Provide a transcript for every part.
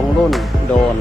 รงรุ่นโดน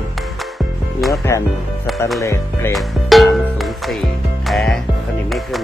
เนื้อแผ่นสแตนเลสเกรด 304 แท้สนิมไม่ขึ้น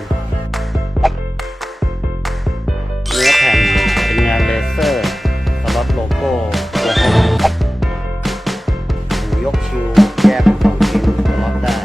เนื้อแผ่นเป็นงานเลเซอร์สล็อตโลโก้ตัวหูยกชิวแยกเป็นสองชิ้นสล็อตได้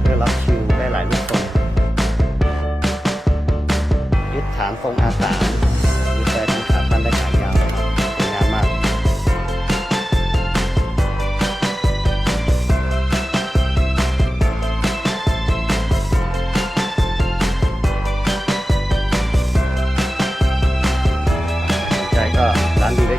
เพื่อรับชิวได้หลายลูกทรงยึดฐานทรงอาสา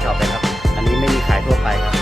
ชอบเลยครับ อันนี้ไม่มีขายทั่วไปครับ